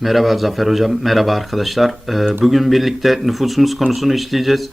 Merhaba Zafer Hocam, merhaba arkadaşlar. Ee, Bugün birlikte nüfusumuz konusunu işleyeceğiz.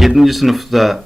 7. sınıfta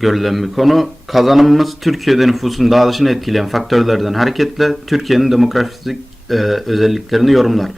görülen bir konu. Kazanımımız Türkiye'de nüfusun dağılışını etkileyen faktörlerden hareketle Türkiye'nin demografik e, özelliklerini yorumlar.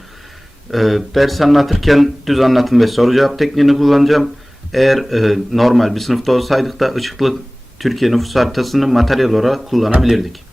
Ee, Ders anlatırken düz anlatım ve soru cevap tekniğini kullanacağım. Eğer e, normal bir sınıfta olsaydık da ışıklı Türkiye nüfus haritasını materyal olarak kullanabilirdik.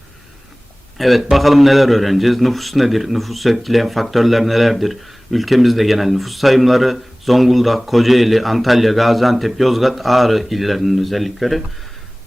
Evet bakalım neler öğreneceğiz. Nüfus nedir? Nüfusu etkileyen faktörler nelerdir? Ülkemizde genel nüfus sayımları, Zonguldak, Kocaeli, Antalya, Gaziantep, Yozgat, Ağrı illerinin özellikleri.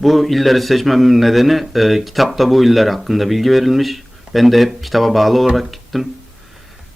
Bu illeri seçmemin nedeni e, kitapta bu iller hakkında bilgi verilmiş. Ben de hep kitaba bağlı olarak gittim.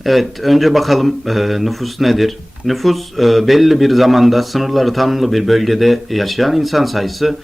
Evet önce bakalım e, nüfus nedir? Nüfus e, belli bir zamanda sınırları tanımlı bir bölgede yaşayan insan sayısı.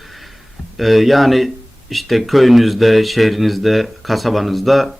E, yani işte köyünüzde, şehrinizde, kasabanızda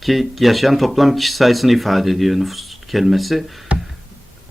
ki yaşayan toplam kişi sayısını ifade ediyor nüfus kelimesi.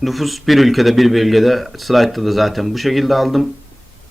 Nüfus bir ülkede bir bölgede slaytta da zaten bu şekilde aldım.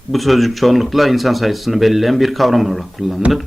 Bu sözcük çoğunlukla insan sayısını belirleyen bir kavram olarak kullanılır.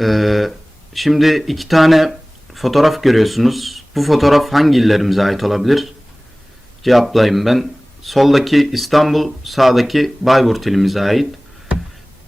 Ee, şimdi iki tane fotoğraf görüyorsunuz. Bu fotoğraf hangi illerimize ait olabilir? Cevaplayayım ben. Soldaki İstanbul, sağdaki Bayburt ilimize ait.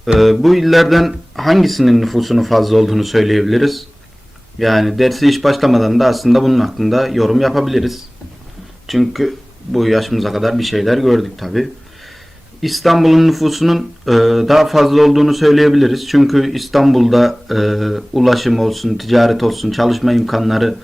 Ee, bu illerden hangisinin nüfusunun fazla olduğunu söyleyebiliriz. Yani dersi hiç başlamadan da aslında bunun hakkında yorum yapabiliriz. Çünkü bu yaşımıza kadar bir şeyler gördük tabi. İstanbul'un nüfusunun e, daha fazla olduğunu söyleyebiliriz. Çünkü İstanbul'da e, ulaşım olsun, ticaret olsun, çalışma imkanları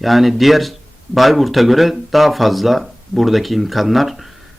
yani diğer Bayburt'a göre daha fazla buradaki imkanlar.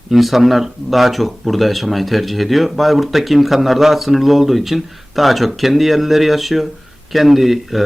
İnsanlar daha çok burada yaşamayı tercih ediyor. Bayburt'taki imkanlar daha sınırlı olduğu için daha çok kendi yerlileri yaşıyor. Kendi e,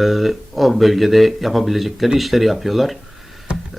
o bölgede yapabilecekleri işleri yapıyorlar.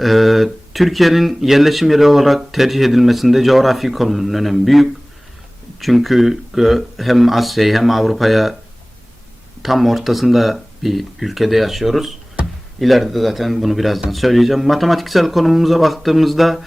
E, Türkiye'nin yerleşim yeri olarak tercih edilmesinde coğrafi konumunun önemi büyük. Çünkü e, hem Asya'yı hem Avrupa'ya tam ortasında bir ülkede yaşıyoruz. İleride de zaten bunu birazdan söyleyeceğim. Matematiksel konumumuza baktığımızda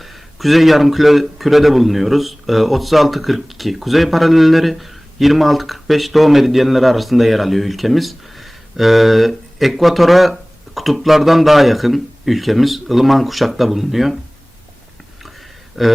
Kuzey yarım küre, kürede bulunuyoruz. E, 36-42 kuzey paralelleri 26-45 doğu meridyenleri arasında yer alıyor ülkemiz. E, ekvatora kutuplardan daha yakın ülkemiz. ılıman kuşakta bulunuyor. E,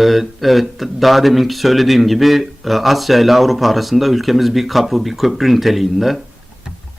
evet daha deminki söylediğim gibi e, Asya ile Avrupa arasında ülkemiz bir kapı bir köprü niteliğinde.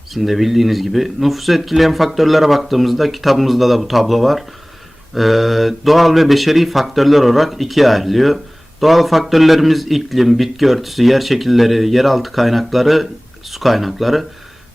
Sizin de bildiğiniz gibi. Nüfusu etkileyen faktörlere baktığımızda kitabımızda da bu tablo var. Ee, doğal ve beşeri faktörler olarak ikiye ayrılıyor. Doğal faktörlerimiz iklim, bitki örtüsü, yer şekilleri, yeraltı kaynakları, su kaynakları.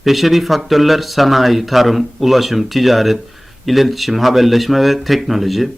Beşeri faktörler sanayi, tarım, ulaşım, ticaret, iletişim, haberleşme ve teknoloji.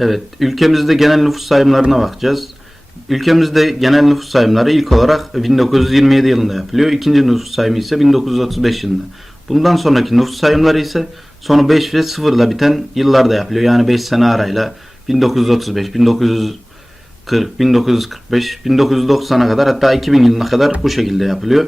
Evet, ülkemizde genel nüfus sayımlarına bakacağız. Ülkemizde genel nüfus sayımları ilk olarak 1927 yılında yapılıyor. İkinci nüfus sayımı ise 1935 yılında. Bundan sonraki nüfus sayımları ise sonu 5 ve 0 ile biten yıllarda yapılıyor. Yani 5 sene arayla 1935, 1940, 1945, 1990'a kadar hatta 2000 yılına kadar bu şekilde yapılıyor.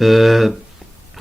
Ee,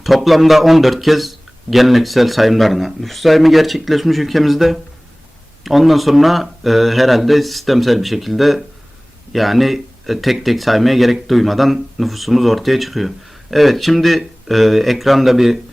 toplamda 14 kez geleneksel sayımlarına nüfus sayımı gerçekleşmiş ülkemizde. Ondan sonra e, herhalde sistemsel bir şekilde yani e, tek tek saymaya gerek duymadan nüfusumuz ortaya çıkıyor. Evet şimdi e, ekranda bir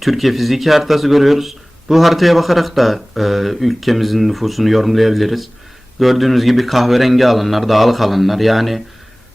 Türkiye fiziki haritası görüyoruz. Bu haritaya bakarak da e, ülkemizin nüfusunu yorumlayabiliriz. Gördüğünüz gibi kahverengi alanlar, dağlık alanlar yani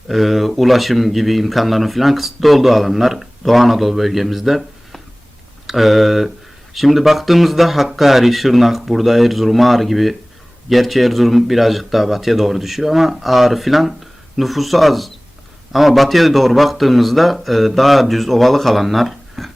e, ulaşım gibi imkanların filan kısıtlı olduğu alanlar Doğu Anadolu bölgemizde. E, şimdi baktığımızda Hakkari, Şırnak, burada Erzurum, Ağrı gibi gerçi Erzurum birazcık daha batıya doğru düşüyor ama Ağrı filan nüfusu az. Ama batıya doğru baktığımızda e, daha düz ovalık alanlar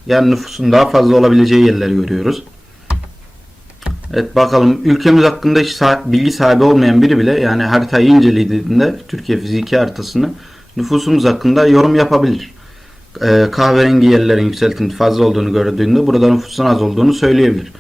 yani nüfusun daha fazla olabileceği yerleri görüyoruz. Evet bakalım ülkemiz hakkında hiç bilgi sahibi olmayan biri bile yani haritayı incelediğinde Türkiye fiziki haritasını nüfusumuz hakkında yorum yapabilir. Ee, kahverengi yerlerin yükseltinti fazla olduğunu gördüğünde burada nüfusun az olduğunu söyleyebilir.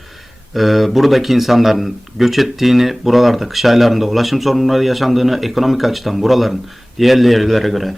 Ee, buradaki insanların göç ettiğini, buralarda kış aylarında ulaşım sorunları yaşandığını, ekonomik açıdan buraların diğer yerlere göre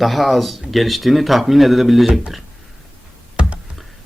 daha az geliştiğini tahmin edilebilecektir.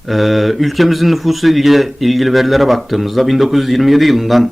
Ee, ülkemizin nüfusu ilgili, ilgili verilere baktığımızda 1927 yılından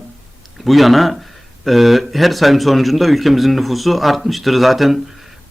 bu yana e, her sayım sonucunda ülkemizin nüfusu artmıştır. Zaten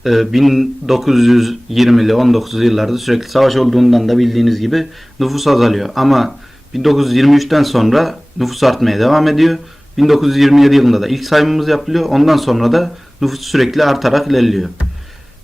e, 1920'li 19 yıllarda sürekli savaş olduğundan da bildiğiniz gibi nüfus azalıyor. Ama 1923'ten sonra nüfus artmaya devam ediyor. 1927 yılında da ilk sayımımız yapılıyor. Ondan sonra da nüfus sürekli artarak ilerliyor.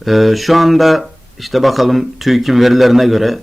E, şu anda işte bakalım TÜİK'in verilerine göre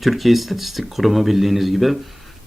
Türkiye İstatistik Kurumu bildiğiniz gibi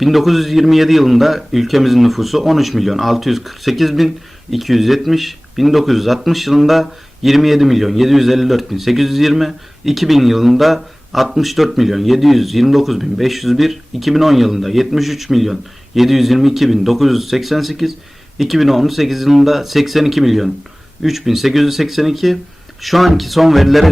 1927 yılında ülkemizin nüfusu 13 milyon 648 bin 270. 1960 yılında 27 milyon 754 bin 820. 2000 yılında 64 milyon 729 bin 501. 2010 yılında 73 milyon 722 bin 988. 2018 yılında 82 milyon 3882. Şu anki son verilere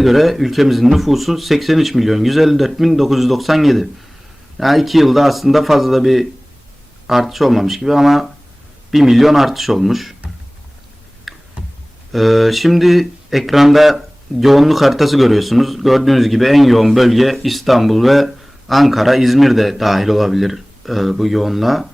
göre ülkemizin nüfusu 83 milyon 154 bin 997. Yani 2 yılda aslında fazla bir artış olmamış gibi ama 1 milyon artış olmuş. Ee, şimdi ekranda yoğunluk haritası görüyorsunuz. Gördüğünüz gibi en yoğun bölge İstanbul ve Ankara, İzmir de dahil olabilir e, bu yoğunluğa.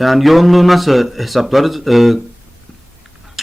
Yani yoğunluğu nasıl hesaplarız? Ee,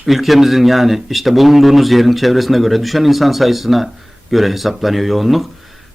ülkemizin yani işte bulunduğunuz yerin çevresine göre düşen insan sayısına göre hesaplanıyor yoğunluk.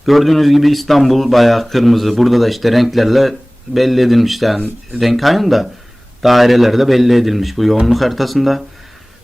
Gördüğünüz gibi İstanbul bayağı kırmızı. Burada da işte renklerle belli edilmiş. Yani renk aynı da dairelerde belli edilmiş bu yoğunluk haritasında.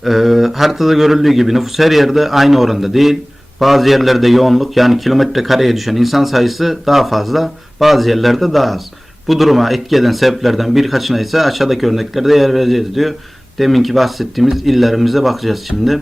Ee, haritada görüldüğü gibi nüfus her yerde aynı oranda değil. Bazı yerlerde yoğunluk yani kilometre kareye düşen insan sayısı daha fazla. Bazı yerlerde daha az. Bu duruma etki eden sebeplerden birkaçına ise aşağıdaki örneklerde yer vereceğiz diyor. Deminki bahsettiğimiz illerimize bakacağız şimdi.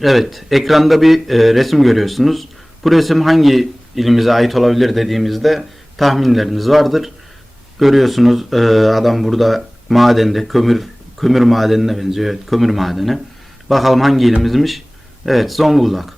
Evet, ekranda bir e, resim görüyorsunuz. Bu resim hangi ilimize ait olabilir dediğimizde tahminleriniz vardır. Görüyorsunuz e, adam burada madende kömür kömür madenine benziyor. Evet, kömür madeni. Bakalım hangi ilimizmiş? Evet, Zonguldak.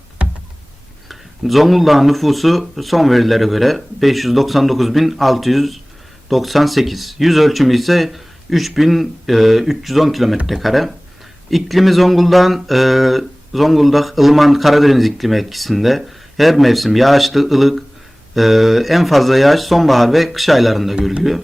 Zonguldak'ın nüfusu son verilere göre 599.698. Yüz ölçümü ise 3310 kilometre kare. İklimi Zonguldak'ın e, Zonguldak ılıman Karadeniz iklimi etkisinde. Her mevsim yağışlı, ılık. e, en fazla yağış sonbahar ve kış aylarında görülüyor.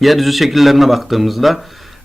Yeryüzü şekillerine baktığımızda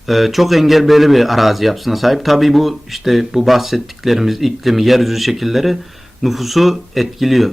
e, çok engebeli bir arazi yapısına sahip. Tabii bu işte bu bahsettiklerimiz iklimi, yeryüzü şekilleri nüfusu etkiliyor.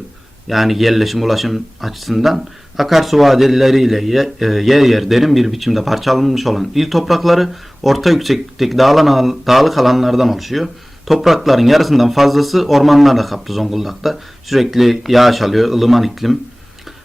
Yani yerleşim ulaşım açısından akarsu vadileriyle ye- e, yer yer derin bir biçimde parçalanmış olan il toprakları orta yükseklikteki dağlık alanlardan oluşuyor. Toprakların yarısından fazlası ormanlarla kaplı Zonguldak'ta. Sürekli yağış alıyor, ılıman iklim.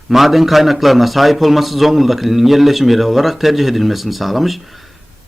Maden kaynaklarına sahip olması Zonguldak ilinin yerleşim yeri olarak tercih edilmesini sağlamış.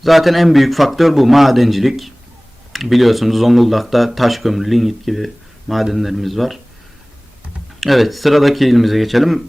Zaten en büyük faktör bu madencilik. Biliyorsunuz Zonguldak'ta taş kömür, lignit gibi madenlerimiz var. Evet sıradaki ilimize geçelim.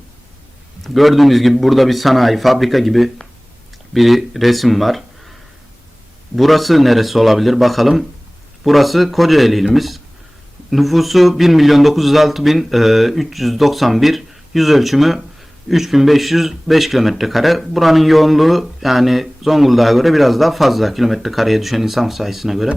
Gördüğünüz gibi burada bir sanayi, fabrika gibi bir resim var. Burası neresi olabilir bakalım. Burası Kocaeli ilimiz. Nüfusu 1 milyon 906 bin e, 391. Yüz ölçümü 3505 kilometre kare. Buranın yoğunluğu yani Zonguldak'a göre biraz daha fazla kilometre kareye düşen insan sayısına göre.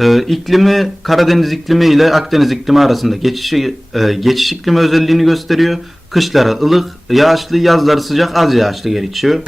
Ee, iklimi Karadeniz iklimi ile Akdeniz iklimi arasında geçişi, e, geçiş iklimi özelliğini gösteriyor. Kışları ılık, yağışlı, yazları sıcak, az yağışlı geçiyor.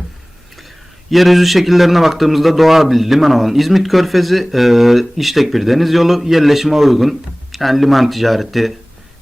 Yeryüzü şekillerine baktığımızda doğal bir liman olan İzmit Körfezi e, işlek bir deniz yolu yerleşime uygun. Yani liman ticareti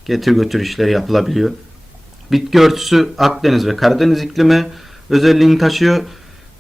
getir götür işleri yapılabiliyor. Bitki örtüsü Akdeniz ve Karadeniz iklimi özelliğini taşıyor.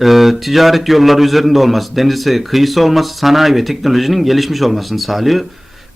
Ee, ticaret yolları üzerinde olması, denize kıyısı olması, sanayi ve teknolojinin gelişmiş olmasını sağlıyor.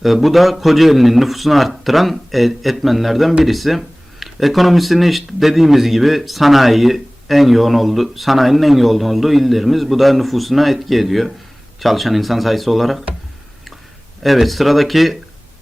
Ee, bu da Kocaeli'nin nüfusunu arttıran e- etmenlerden birisi. Ekonomisini işte dediğimiz gibi sanayi en yoğun olduğu, sanayinin en yoğun olduğu illerimiz. Bu da nüfusuna etki ediyor. Çalışan insan sayısı olarak. Evet sıradaki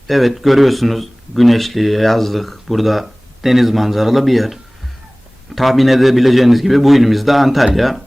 evet görüyorsunuz güneşli, yazlık, burada deniz manzaralı bir yer. Tahmin edebileceğiniz gibi bu ilimizde Antalya.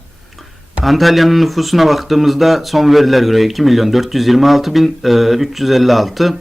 Antalya'nın nüfusuna baktığımızda son veriler göre 2 milyon 426 bin e, 356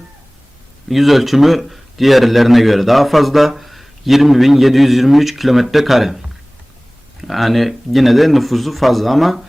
yüz ölçümü diğerlerine göre daha fazla 20 bin 723 kilometre kare. Yani yine de nüfusu fazla ama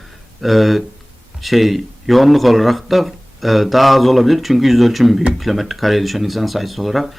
e, şey yoğunluk olarak da e, daha az olabilir çünkü yüz ölçümü büyük kilometre kareye düşen insan sayısı olarak.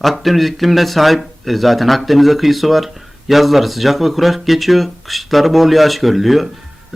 Akdeniz iklimine sahip e, zaten Akdeniz'e kıyısı var. Yazları sıcak ve kurak geçiyor. Kışları bol yağış görülüyor.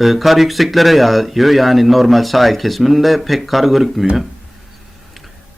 E, kar yükseklere yağıyor. Yani normal sahil kesiminde pek kar görükmüyor.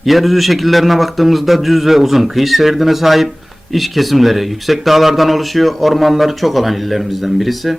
Yeryüzü şekillerine baktığımızda düz ve uzun kıyı şeridine sahip. İç kesimleri yüksek dağlardan oluşuyor. Ormanları çok olan illerimizden birisi.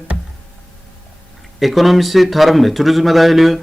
Ekonomisi tarım ve turizme dayanıyor.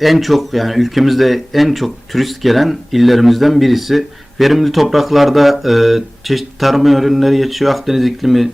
En çok yani ülkemizde en çok turist gelen illerimizden birisi. Verimli topraklarda e, çeşitli tarım ürünleri yetişiyor. Akdeniz iklimine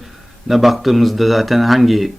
baktığımızda zaten hangi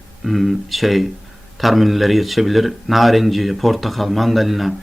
şey tarım ürünleri yetişebilir? Narenci, portakal, mandalina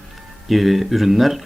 gibi ürünler.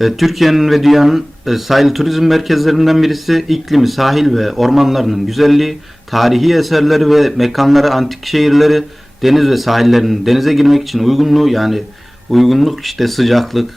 E, Türkiye'nin ve dünyanın e, sahil turizm merkezlerinden birisi iklimi, sahil ve ormanlarının güzelliği, tarihi eserleri ve mekanları, antik şehirleri, deniz ve sahillerinin denize girmek için uygunluğu yani uygunluk işte sıcaklık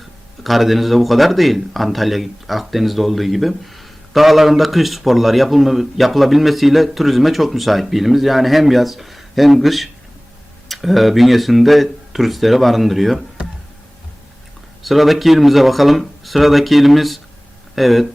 Karadeniz'de bu kadar değil. Antalya, Akdeniz'de olduğu gibi. Dağlarında kış sporlar yapılma, yapılabilmesiyle turizme çok müsait bir ilimiz. Yani hem yaz hem kış e, bünyesinde turistleri barındırıyor. Sıradaki ilimize bakalım. Sıradaki ilimiz evet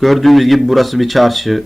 gördüğünüz gibi burası bir çarşı.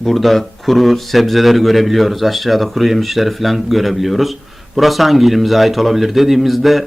Burada kuru sebzeleri görebiliyoruz. Aşağıda kuru yemişleri falan görebiliyoruz. Burası hangi ilimize ait olabilir dediğimizde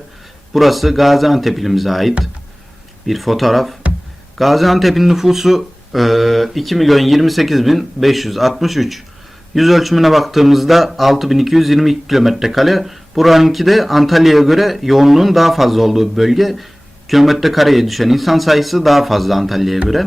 burası Gaziantep ilimize ait bir fotoğraf. Gaziantep'in nüfusu e, 2 milyon 28 bin 563. Yüz ölçümüne baktığımızda 6222 kilometre kare. Buranınki de Antalya'ya göre yoğunluğun daha fazla olduğu bir bölge. Kilometre kareye düşen insan sayısı daha fazla Antalya'ya göre.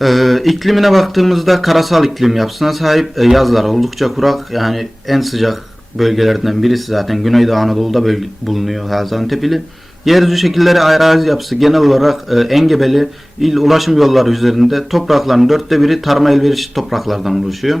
Ee, iklimine baktığımızda karasal iklim yapısına sahip. Ee, yazlar oldukça kurak. Yani en sıcak bölgelerden birisi zaten Güneydoğu Anadolu'da bölge, bulunuyor Gaziantep ili. Yeryüzü şekilleri arazi yapısı genel olarak e, engebeli il ulaşım yolları üzerinde toprakların dörtte biri tarıma elverişli topraklardan oluşuyor.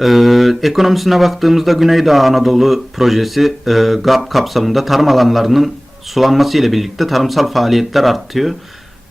Ee, ekonomisine baktığımızda Güneydoğu Anadolu projesi e, GAP kapsamında tarım alanlarının sulanması ile birlikte tarımsal faaliyetler artıyor.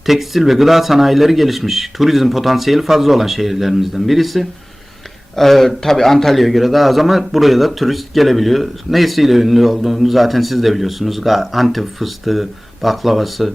Tekstil ve gıda sanayileri gelişmiş. Turizm potansiyeli fazla olan şehirlerimizden birisi. Ee, Tabi Antalya'ya göre daha az ama buraya da turist gelebiliyor. Neysiyle ünlü olduğunu zaten siz de biliyorsunuz. Antep fıstığı, baklavası.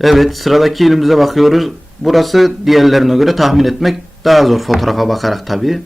Evet sıradaki ilimize bakıyoruz. Burası diğerlerine göre tahmin etmek daha zor fotoğrafa bakarak tabi.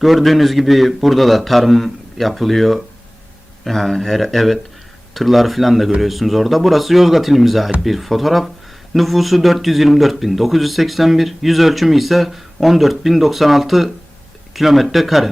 Gördüğünüz gibi burada da tarım yapılıyor. Ha, her, evet tırları falan da görüyorsunuz orada. Burası Yozgat ilimize ait bir fotoğraf. Nüfusu 424.981, yüz ölçümü ise 14.096 kilometre kare.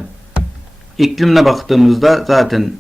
İklimine baktığımızda zaten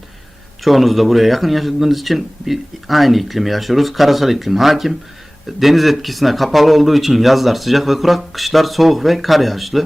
çoğunuz da buraya yakın yaşadığınız için bir, aynı iklimi yaşıyoruz. Karasal iklim hakim. Deniz etkisine kapalı olduğu için yazlar sıcak ve kurak, kışlar soğuk ve kar yağışlı.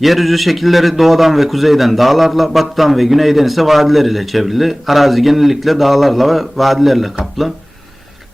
Yeryüzü şekilleri doğudan ve kuzeyden dağlarla, batıdan ve güneyden ise vadiler ile çevrili. Arazi genellikle dağlarla ve vadilerle kaplı.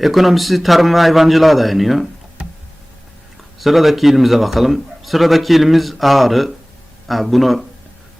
Ekonomisi tarım ve hayvancılığa dayanıyor. Sıradaki ilimize bakalım. Sıradaki ilimiz Ağrı. Bunu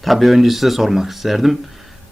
tabii önce size sormak isterdim.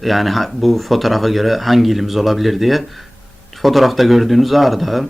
Yani bu fotoğrafa göre hangi ilimiz olabilir diye. Fotoğrafta gördüğünüz Ağrı Dağı.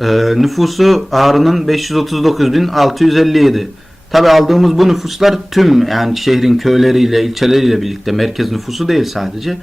Ee, nüfusu Ağrı'nın 539.657. Tabi aldığımız bu nüfuslar tüm yani şehrin köyleriyle, ilçeleriyle birlikte merkez nüfusu değil sadece.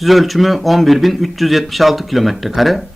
Yüz ölçümü 11.376 kilometre kare.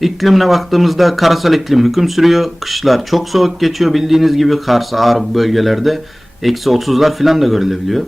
İklimine baktığımızda karasal iklim hüküm sürüyor. Kışlar çok soğuk geçiyor bildiğiniz gibi Kars, Ağrı bölgelerde eksi 30'lar filan da görülebiliyor.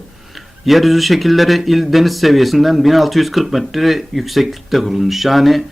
Yeryüzü şekilleri il deniz seviyesinden 1640 metre yükseklikte kurulmuş. Yani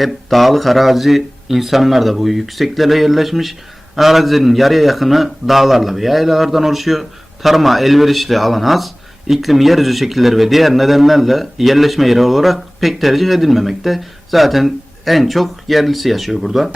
hep dağlık arazi insanlar da bu yükseklere yerleşmiş. Arazinin yarıya yakını dağlarla ve yaylalardan oluşuyor. Tarıma elverişli alan az. İklim, yeryüzü şekilleri ve diğer nedenlerle yerleşme yeri olarak pek tercih edilmemekte. Zaten en çok yerlisi yaşıyor burada.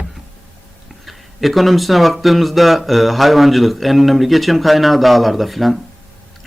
Ekonomisine baktığımızda e, hayvancılık en önemli geçim kaynağı dağlarda filan.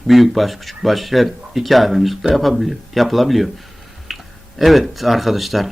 Büyükbaş, küçükbaş her iki hayvancılık da yapabiliyor, yapılabiliyor. Evet arkadaşlar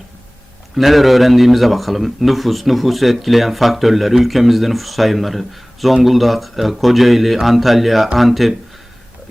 neler öğrendiğimize bakalım. Nüfus, nüfusu etkileyen faktörler, ülkemizde nüfus sayımları, Zonguldak, e, Kocaeli, Antalya, Antep,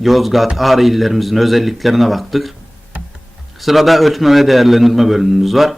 Yozgat, Ağrı illerimizin özelliklerine baktık. Sırada ölçme ve değerlendirme bölümümüz var.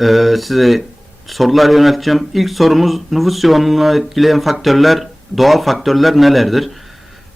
Ee, size sorular yönelteceğim. İlk sorumuz nüfus yoğunluğunu etkileyen faktörler, doğal faktörler nelerdir?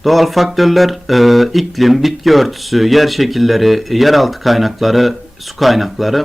Doğal faktörler e, iklim, bitki örtüsü, yer şekilleri, yeraltı kaynakları, su kaynakları.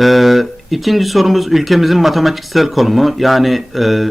E, ikinci sorumuz ülkemizin matematiksel konumu. Yani e,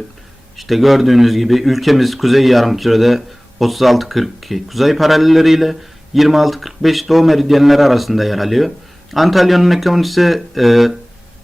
işte gördüğünüz gibi ülkemiz kuzey yarımkürede 36-42 kuzey paralelleriyle 26-45 doğu meridyenleri arasında yer alıyor. Antalya'nın ekonomisi e,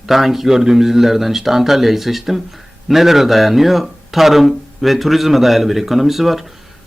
daha önce gördüğümüz illerden işte Antalya'yı seçtim. Nelere dayanıyor? Tarım ve turizme dayalı bir ekonomisi var.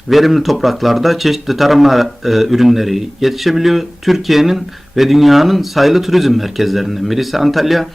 Verimli topraklarda çeşitli tarım e, ürünleri yetişebiliyor. Türkiye'nin ve dünyanın sayılı turizm merkezlerinden birisi Antalya.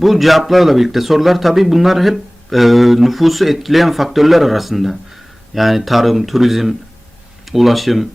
Bu cevaplarla birlikte sorular tabi bunlar hep e, nüfusu etkileyen faktörler arasında. Yani tarım, turizm, ulaşım,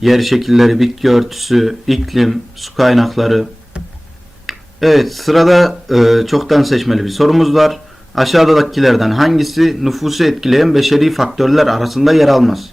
yer şekilleri, bitki örtüsü, iklim, su kaynakları. Evet sırada e, çoktan seçmeli bir sorumuz var. Aşağıdakilerden hangisi nüfusu etkileyen beşeri faktörler arasında yer almaz?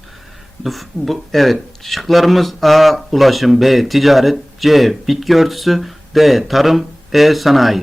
Nüf- bu, evet şıklarımız A. Ulaşım B. Ticaret C. Bitki örtüsü D. Tarım E. Sanayi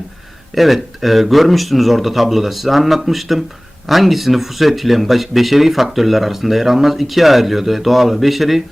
Evet e, görmüştünüz orada tabloda size anlatmıştım. Hangisi nüfusu etkileyen beşeri faktörler arasında yer almaz? İkiye ayrılıyordu doğal ve beşeri.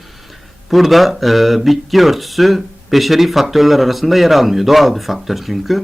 Burada e, bitki örtüsü beşeri faktörler arasında yer almıyor. Doğal bir faktör çünkü.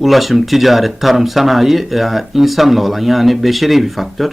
Ulaşım, ticaret, tarım, sanayi e, insanla olan yani beşeri bir faktör.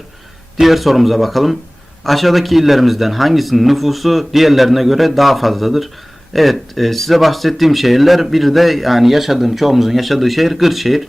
Diğer sorumuza bakalım. Aşağıdaki illerimizden hangisinin nüfusu diğerlerine göre daha fazladır? Evet, e, size bahsettiğim şehirler bir de yani yaşadığım çoğumuzun yaşadığı şehir Kırşehir.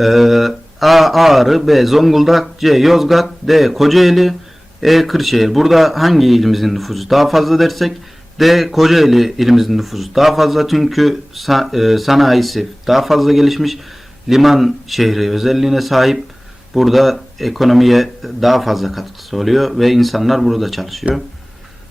E, A Ağrı, B Zonguldak, C Yozgat, D Kocaeli, E Kırşehir. Burada hangi ilimizin nüfusu daha fazla dersek D Kocaeli ilimizin nüfusu daha fazla çünkü e, sanayisi daha fazla gelişmiş. Liman şehri özelliğine sahip. Burada ekonomiye daha fazla katkısı oluyor ve insanlar burada çalışıyor.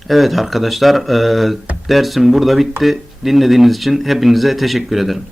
Evet arkadaşlar e, dersim burada bitti. Dinlediğiniz için hepinize teşekkür ederim.